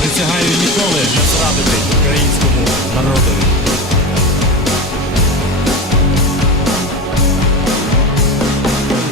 Присягаю ніколи не зрадити українському народові.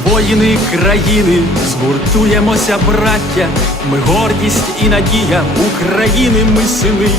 Воїни країни, згуртуємося, браття, ми гордість і надія України, ми сини.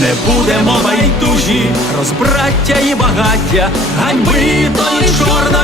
Не будемо байдужі, розбраття і багаття, ганьби чорної гарячої війни,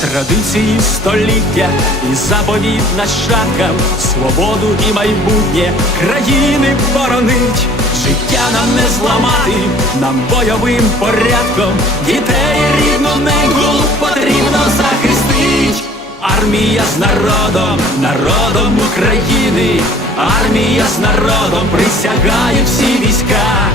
традиції століття і заповіт нащадкам, свободу і майбутнє країни боронить. Життя нам не зламати, нам бойовим порядком дітей рідну неньку потрібно захистить. Армія з народом, народом України, армія з народом присягає всі війська,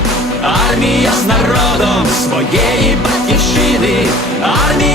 армія з народом своєї батьківщини, армія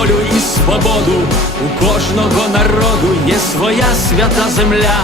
волю і свободу, у кожного народу є своя свята земля,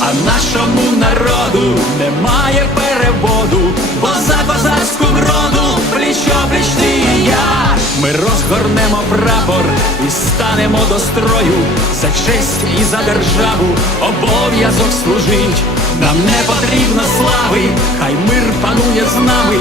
а нашому народу немає переводу, бо за козацьку вроду пліч-о-пліч ти і я. Ми розгорнемо прапор і станемо до строю за честь і за державу обов'язок служить. Нам не потрібно слави, хай мир панує з нами,